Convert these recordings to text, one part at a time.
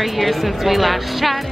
a year since we last chatted.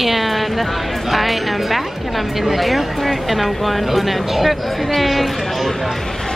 And I am back and I'm in the airport and I'm going on a trip today.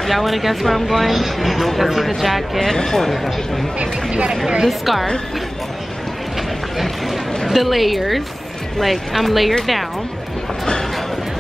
Y'all wanna guess where I'm going? Let's see the jacket, the scarf, the layers. Like I'm layered down.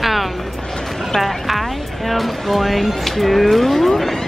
Um, but I am going to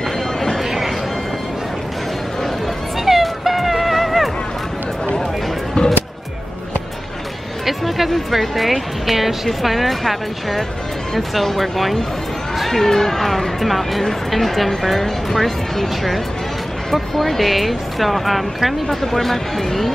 It's my cousin's birthday and she's planning a cabin trip and so we're going to um, the mountains in Denver for a ski trip for four days. So I'm currently about to board my plane.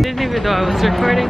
Didn't even know I was recording.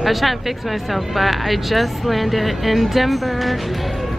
I was trying to fix myself, but I just landed in Denver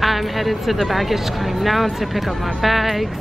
I'm headed to the baggage claim now to pick up my bags.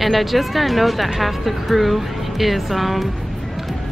And I just got a note that half the crew is um,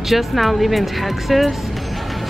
just now leaving Texas.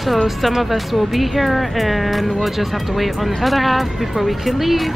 So some of us will be here and we'll just have to wait on the other half before we can leave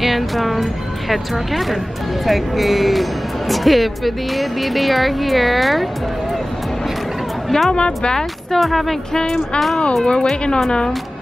and um, head to our cabin. Take it. Tiffany and Didi are here. Y'all, my bags still haven't came out. We're waiting on them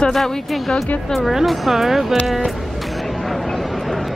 so that we can go get the rental car, but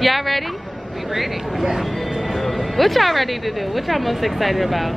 y'all ready? We ready. What y'all ready to do? What y'all most excited about?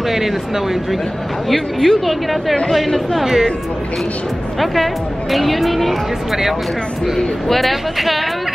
Playing in the snow and drinking. You you gonna get out there and play in the snow? Yes. Okay. And you, Nene? Just whatever comes up. Whatever comes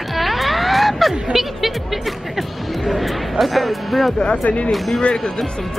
up. I said, Bianca, I said, Nene, be ready because them some.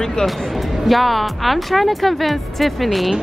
Y'all, I'm trying to convince Tiffany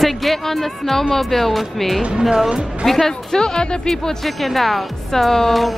to get on the snowmobile with me. No. Because two other people chickened out. So,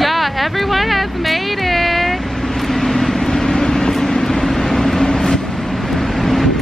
y'all, everyone has made it.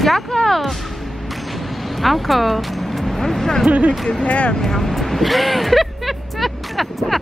Y'all cold. I'm cold. I'm trying to pick his hair now.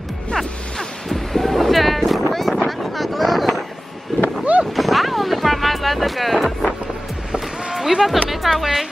Just, Crazy, My gloves. I only brought my leather gloves. We about to make our way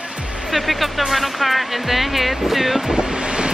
to pick up the rental car and then head to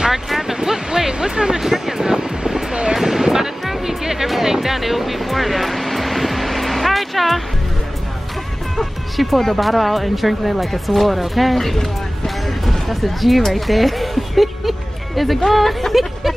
our cabin. What, wait, what time is check-in though? Four. By the time we get everything done, it will be four then. All right, y'all. She pulled the bottle out and drinking it like it's water, okay? That's a G right there. Is it gone?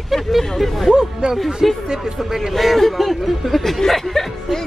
No, because she's sipping somebody last longer.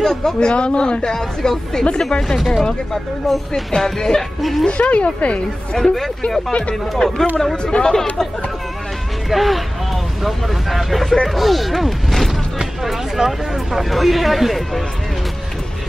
Go We all and calm down. She gonna sit. Look at the birthday girl. get my three more sips there. Show your face. And the I found it in the car. Remember when I went to the car? I said, ooh. Slow down. Where you had that?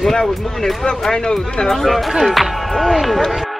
When I was moving that stuff, I know it was in there. I said, I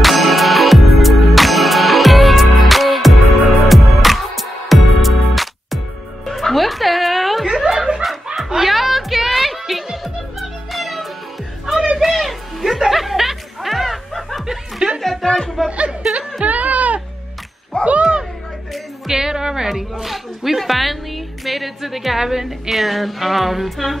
and um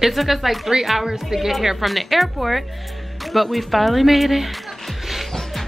it took us like three hours to get here from the airport, but we finally made it.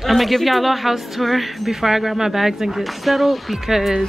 I'm gonna give y'all a little house tour before I grab my bags and get settled because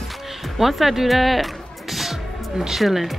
once I do that, I'm chilling.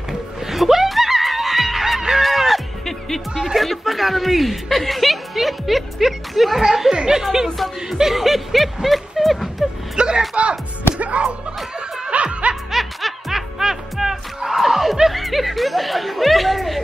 Get the fuck out of me. What happened? I thought it was something you. Look at that box. Oh.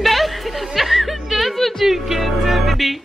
That's, that's what you get, Tiffany.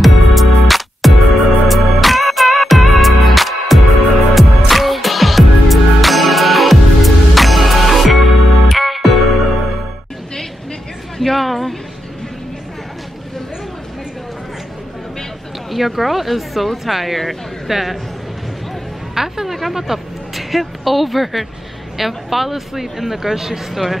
Fall asleep in the grocery store.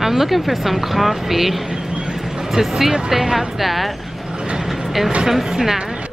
I'm looking for some coffee to see if they have that and some snack.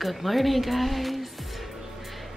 Good morning, guys.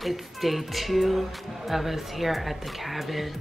It's day two of us here at the cabin.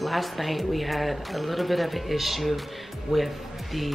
Last night we had a little bit of an issue with the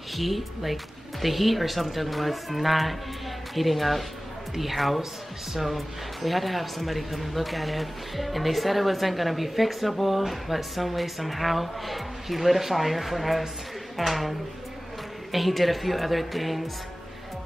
heat, like the heat or something was not heating up the house. So we had to have somebody come and look at it. And they said it wasn't gonna be fixable but some way somehow he lit a fire for us. Um, and he did a few other things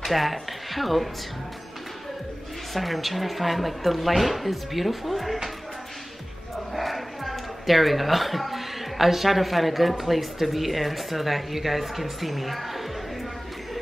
that helped. Sorry i'm trying to find like the light is beautiful. There we go. I was trying to find a good place to be in so that you guys can see me.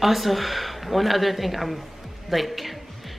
Also one other thing i'm like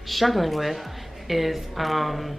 struggling with is um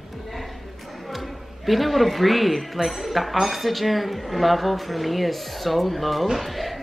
being able to breathe. Like the oxygen level for me is so low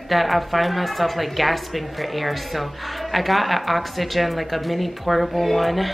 that I find myself like gasping for air. So I got an oxygen like a mini portable one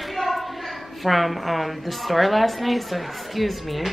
from um, the store last night. So excuse me.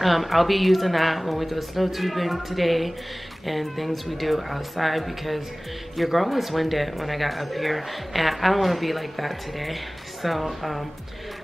Um, I'll be using that when we go snow tubing today and things we do outside because your girl was winded when I got up here. And I don't want to be like that today. So um,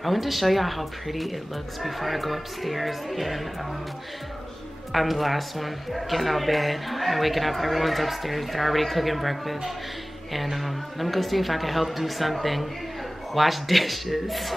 I want to show y'all how pretty it looks before I go upstairs and um, I'm the last one getting out of bed and waking up. Everyone's upstairs. They're already cooking breakfast. And um, let me go see if I can help do something. Wash dishes.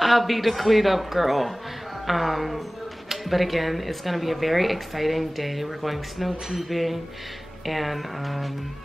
I'll be the cleanup girl. Um, but again, it's gonna be a very exciting day. We're going snow tubing and um,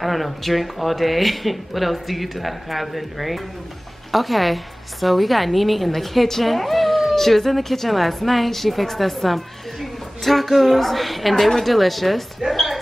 I don't know, drink all day. what else do you do at a cabin, right? Okay, so we got Nini in the kitchen. She was in the kitchen last night. She fixed us some tacos and they were delicious.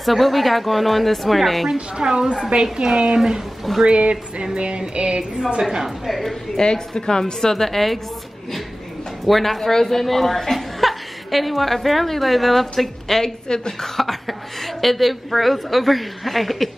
So what we got going on this morning? French toast, bacon, grits, and then eggs to come. Eggs to come. So the eggs were not frozen in anymore. Apparently like they left the eggs in the car and they froze overnight.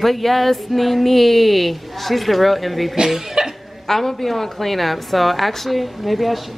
But yes, Nene, she's the real MVP. I'm gonna be on cleanup, so actually maybe I should.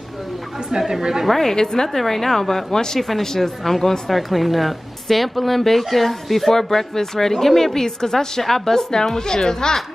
It's nothing really. Right, it's nothing right now, but once she finishes, I'm gonna start cleaning up. Sampling bacon before breakfast ready. Give me a piece, cause I should I bust down with you. It's hot.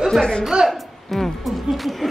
It's looking good. Mm.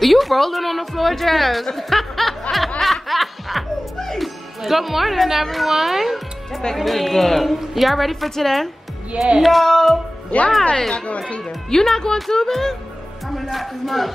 You rolling on the floor, Jazz. Good morning, everyone. That bacon is good. Y'all ready for today? Yeah. No. Why? Not going to You not going tubing? I'm not, cause my,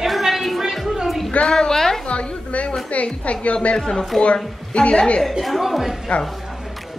Everybody need friends who don't need Girl, what? Oh, you was the main one saying you take your medicine before it even hit. Oh.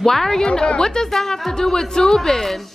Why are you? Oh, not, what does that have to do with tubing?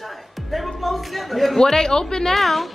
They were close together. Well, they open now.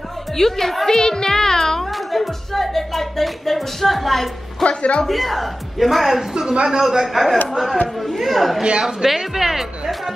you can see now. No, they were shut. They like they they were shut like Crushed it open? yeah. Yeah, my ass took my nose. I, I got oh, stuck. Yeah. Yeah, I was Baby,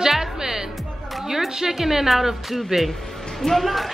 Jasmine, you're chickening out of tubing. No, I'm not.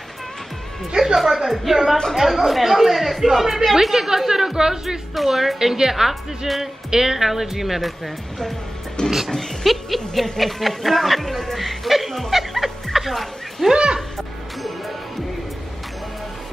It's your birthday. You're about to Go- ask go- me that go again. ahead and You smoke. want me to be We can go to the grocery store and get oxygen and allergy medicine. Don't look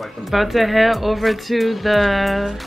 About to head over to the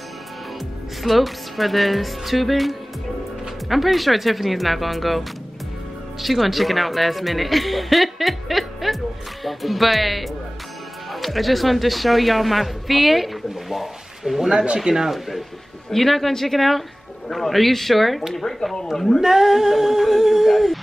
slopes for this tubing. I'm pretty sure Tiffany's not gonna go. She gonna chicken out last minute. but I just wanted to show y'all my feet. Well, not chicken out. You're not gonna chicken out? Are you sure? No.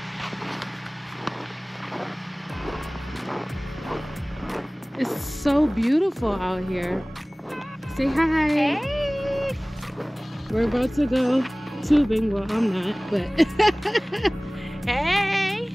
So beautiful out here. Say hi. Hey. We're about to go tubing. Well, I'm not, but hey.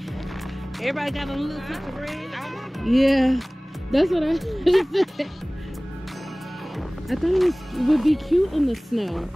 Everybody got a little touch of rain. Yeah. That's what I said. I thought it, was, it would be cute in the snow.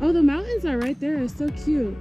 Oh, the mountains are right there. It's so cute.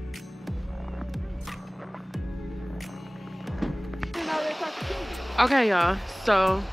Okay, y'all. So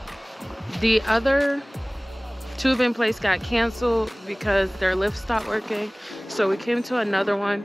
the other tubing place got canceled because their lift stopped working. So we came to another one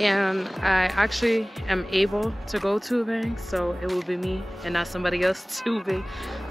and I actually am able to go tubing. So it will be me and not somebody else tubing.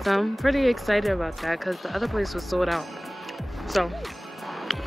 So I'm pretty excited about that because the other place was sold out. So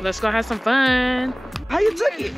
let's go have some fun. How you took it?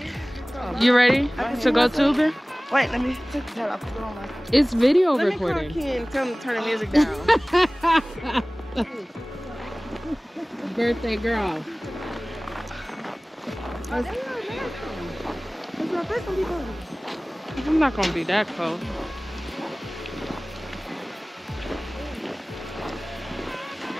You ready to go tubing? Wait, let me take that off. Put it on my- It's video Let me call recording. Ken tell him to turn the music down. Birthday girl. I'm not gonna be that close.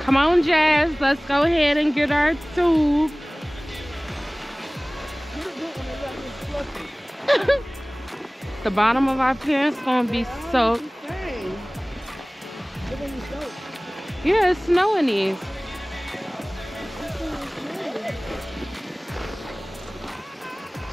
Come on, Jazz. Let's go ahead and get our tube. The bottom of our pants gonna be soaked. Yeah, it's snowing these.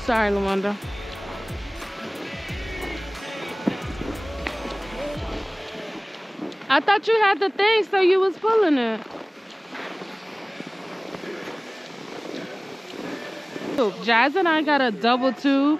Sorry, Lawanda. I thought you had the thing, so you was pulling it. Jazz and I got a double tube,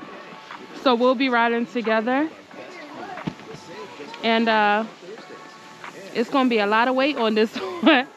so we'll be riding together. And uh, it's gonna be a lot of weight on this one.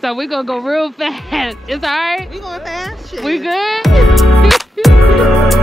So we're gonna go real fast. It's all right? We going fast? Shit. We good?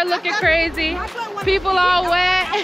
Hair looking crazy. People all wet.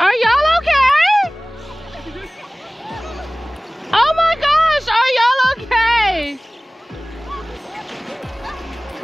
Are y'all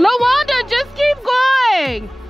Lawanda, just keep going.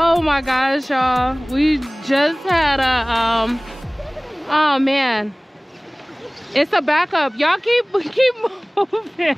Oh my gosh, y'all. We just had a um oh man. It's a backup. Y'all keep keep moving.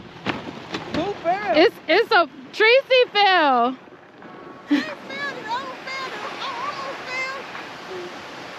Who fell? It's it's a Tracy fell.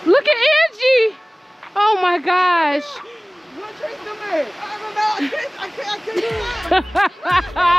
Look at Angie. Oh my gosh. What them at? I don't know. I can't, I can't, I can't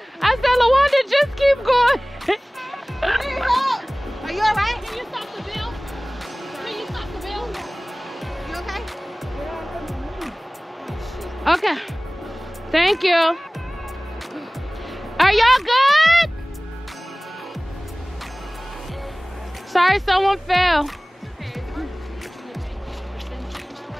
I said, Lawanda, just keep going. Are you alright? Can you stop the bill? Can you stop the bill? You okay? Okay. Thank you. Are y'all good? Sorry, someone fell.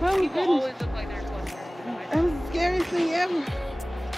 Oh, my goodness. That was the scariest thing ever.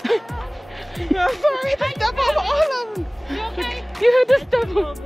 I'm sorry. I step over all of them. You okay? You had to step on.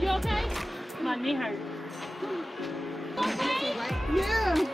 You okay? My knee hurt. Okay? Yeah.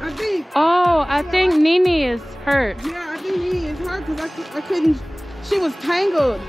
I think, Oh, I think Nini is hurt. yeah, I think he is hurt because I, I couldn't, she was tangled.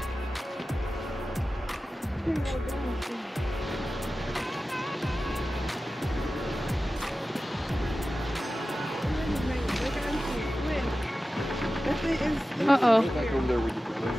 Thing is. Uh-oh. Back over there with you, brother.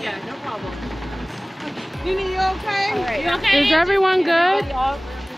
Yeah, no problem. Nene, you okay? You okay? Is everyone good?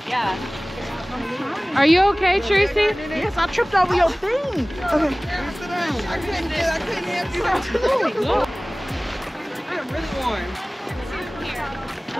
Yeah. Are you okay, Tracy? Yes, I tripped over your thing. Okay. Sit down. I couldn't get. I couldn't help you. I'm really warm.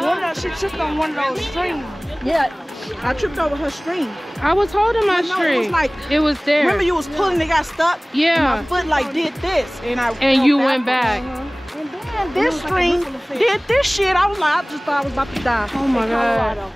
One of she tripped on one of those strings. Yeah, I tripped over her string. I was holding my No, it was string. like- It was there. Remember you was pulling, it got stuck. And my foot like did this, and I. And fell you went backwards. back. And then this string did this shit. I was like, I just thought I was about to die. Oh my In God. Colorado.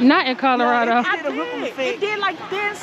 Not in Colorado. I did. It did like this,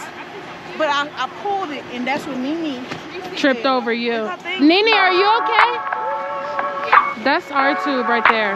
but I, I pulled it, and that's what Nene. Tripped over you. I think- Nene, are you okay? That's our tube right there.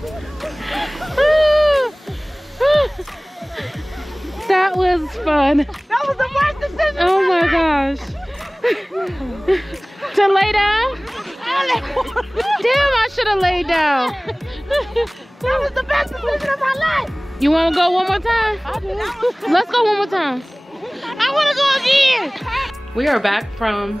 Are back from,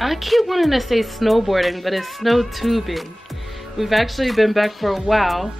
I keep wanting to say snowboarding, but it's snow tubing. We've actually been back for a while,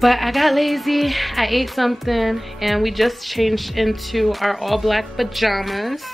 but I got lazy, I ate something, and we just changed into our all black pajamas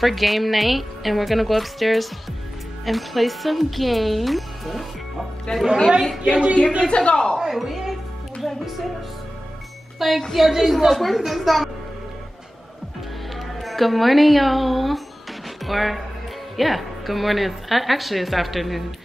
for game night, and we're gonna go upstairs and play some games. Hey, we ain't. We sinners. Thank you, Jesus. Good morning, y'all. Or, yeah, good morning. Actually, it's afternoon.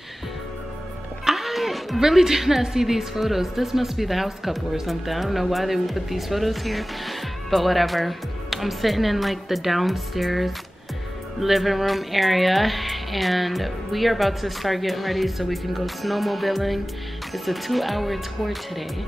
I really did not see these photos. This must be the house couple or something. I don't know why they would put these photos here, but whatever. I'm sitting in like the downstairs living room area and we are about to start getting ready so we can go snowmobiling. It's a two hour tour today.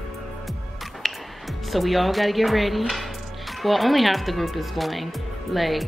So we all gotta get ready. Well, only half the group is going. Like,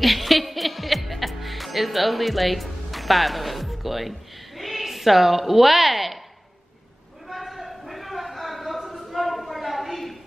it's only like five of us going. So, what?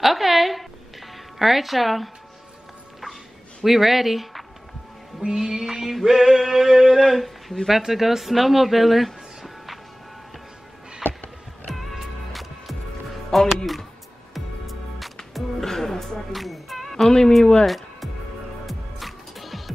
Okay. All right, y'all. We ready. We ready. We about to go snowmobiling. Only you. Only me what?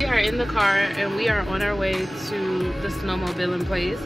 We are in the car and we are on our way to the snowmobiling place.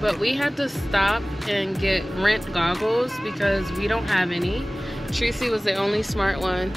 But we had to stop and get rent goggles because we don't have any. Tracy was the only smart one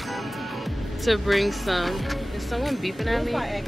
to bring some. Is someone beeping at me?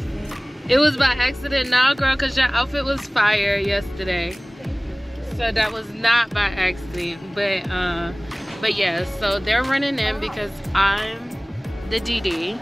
It was by accident now, girl, because your outfit was fire yesterday. So that was not by accident. But uh but yeah, so they're running in because I'm the DD.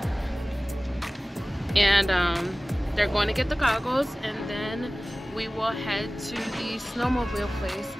And um they're going to get the goggles and then we will head to the snowmobile place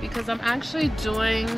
because I'm actually doing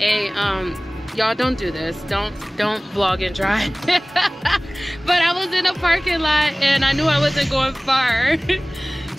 a um y'all don't do this. Don't don't vlog and drive. But i was in a parking lot and i knew i wasn't going far.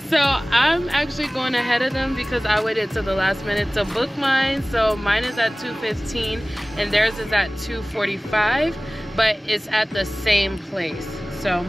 So i'm actually going ahead of them because i waited till the last minute to book mine. So mine is at 2:15 and theirs is at 2:45 but it's at the same place so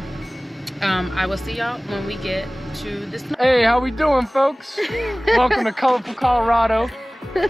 um i will see y'all when we get to this Hey, how we doing, folks? Welcome to Colorful Colorado.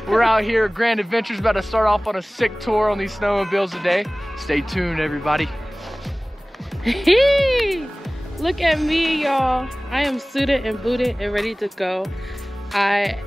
We're out here at Grand Adventures, about to start off on a sick tour on these snowmobiles today. Stay tuned, everybody. Look at me, y'all. I am suited and booted and ready to go. I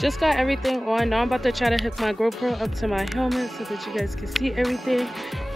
just got everything on. Now I'm about to try to hook my GoPro up to my helmet so that you guys can see everything.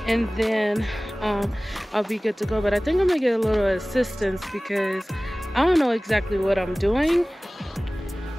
And then um, I'll be good to go. But I think I'm gonna get a little assistance because I don't know exactly what I'm doing.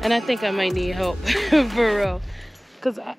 And I think I might need help for real. Cause I,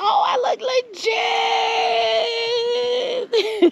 oh, I look legit.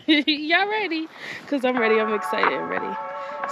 it. Y'all ready? Cause I'm ready. I'm excited and ready.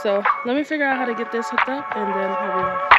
So let me figure out how to get this hooked up, and then I'll be.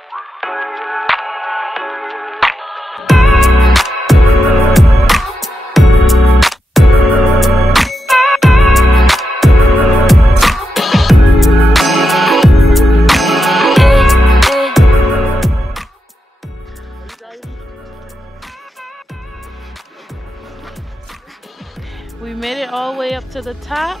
We made it all the way up to the top.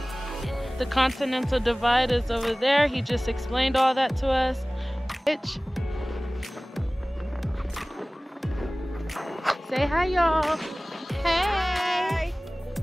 The Continental Divide is over there. He just explained all that to us. Bitch. Say hi, y'all. Hey.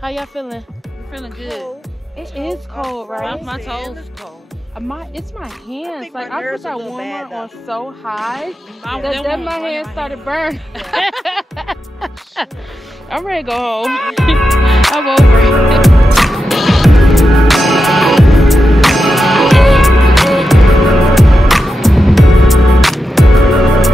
How y'all feeling? I'm Feeling good. It is cold, right? My toes cold. My, it's my hands. think Like my I put that warmer bad, on so high I- that them then my hands my started burning. I'm ready to go home. I'm over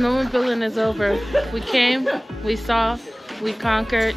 Snowmobiling is over. We came, we saw, we conquered.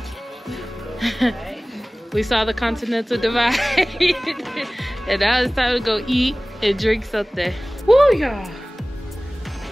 we saw the Continental Divide. and now it's time to go eat and drink something. Woo, y'all.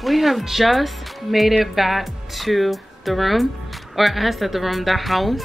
We have just made it back to the room, or I said the room, the house.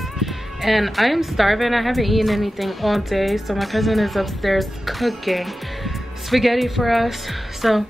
And I am starving. I haven't eaten anything all day. So my cousin is upstairs cooking spaghetti for us. So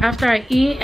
after I eat,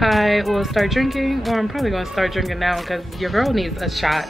I will start drinking, or I'm probably gonna start drinking now because your girl needs a shot.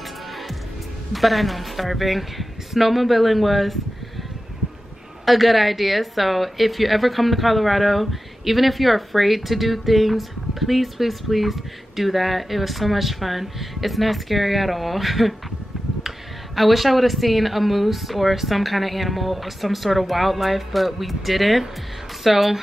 But I know I'm starving. Snowmobiling was a good idea. So if you ever come to Colorado, even if you're afraid to do things, please, please, please do that. It was so much fun. It's not scary at all. I wish I would have seen a moose or some kind of animal some sort of wildlife, but we didn't. So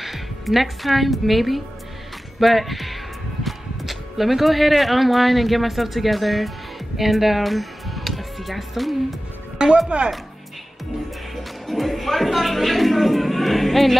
next time, maybe. But let me go ahead and unwind and get myself together. And um, I'll see y'all soon. What part? Ain't.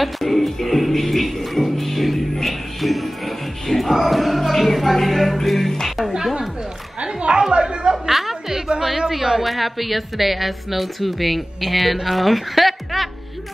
I have to explain to y'all what happened yesterday at snow tubing, and um,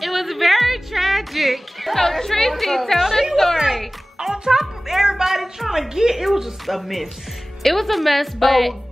it was very tragic. So Tracy, tell She the was story. On top of everybody trying to get, it was just a mess. It was a mess, but Oh.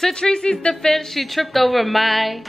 to Tracy's defense, she tripped over my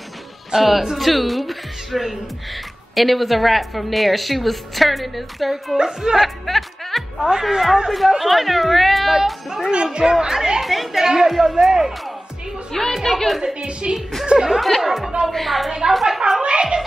uh, Tube. tube, String. and it was a wrap from there. She was turning in circles. I don't think, I think that's On what the you- rail. Like, the thing was going. I didn't think that. Yeah, your leg. you didn't think it was Did she? She was over my leg. I was like, my leg is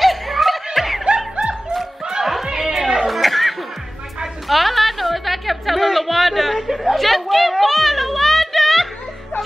All I know is I kept telling Man, Lawanda, just keep going, Lawanda.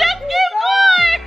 Just keep going.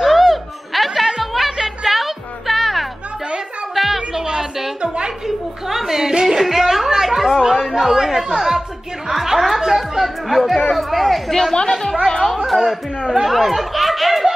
Woo! I said, Lawanda, don't stop. Don't stop, Lawanda. The white people coming. Did and I'm like, this Oh, I little know. What boy is happened? about to get on And I top of just us. I You okay? so bad. 'cause Did one of stepped them right fall? over her. Oh, peanut But I was like, I can't.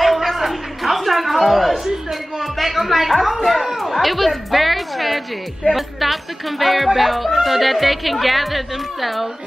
No, I was just hold her. I was trying to hold her. She going back. I'm like, hold on. It was very tragic. But stop the conveyor belt so that they can gather themselves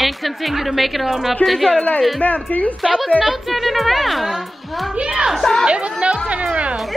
and continue to make it on up the Can you hill. tell the lady, because ma'am, can you It was no turning around. Yeah. It was no turning around.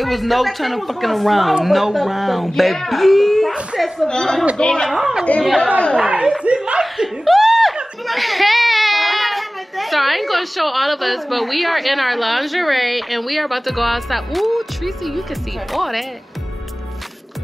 It was no turning fucking around, no round, baby. The process of what was uh, going on. It Yeah. was. Why is it like this? Hey! So I ain't gonna show all of us, but we are in our lingerie and we are about to go outside. Ooh, Tracy, you can see all that.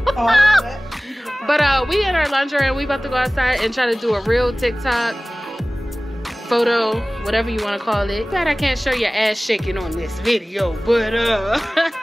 but uh, we in our lingerie and we about to go outside and try to do a real TikTok photo, whatever you want to call it. Glad I can't show your ass shaking on this video, but uh,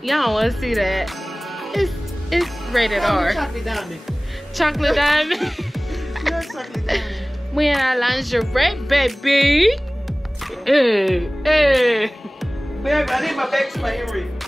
y'all don't want to see that. It's it's rated R. Chocolate diamond. Chocolate diamond. Chocolate diamond. We in our lingerie, baby. Hey, hey. Babe, I need my back to my earring.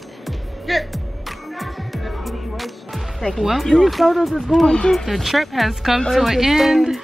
Well, These photos is going too. the trip has come oh, to an end.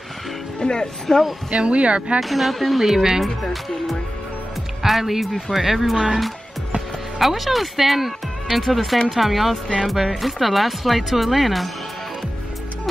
And that snow. And we are packing up and leaving. I leave before everyone. I wish I was staying until the same time y'all stand, but it's the last flight to Atlanta.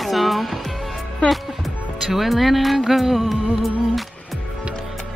So, oh. to Atlanta go.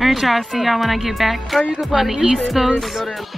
All right, y'all. See y'all when I get back Or you can on the East Houston and then Coast.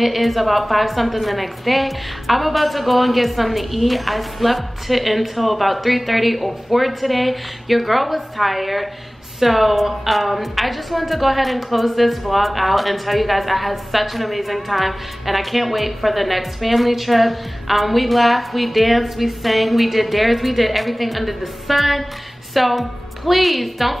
It is about five something the next day. I'm about to go and get something to eat. I slept to, until about 3.30 or 4 today. Your girl was tired. So um, I just wanted to go ahead and close this vlog out and tell you guys I had such an amazing time and I can't wait for the next family trip. Um, we laughed, we danced, we sang, we did dares, we did everything under the sun. So please don't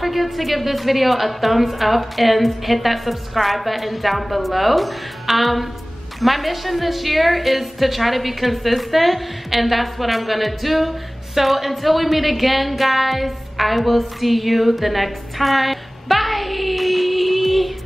forget to give this video a thumbs up and hit that subscribe button down below. Um, my mission this year is to try to be consistent and that's what I'm gonna do. So until we meet again, guys, I will see you the next time. Bye!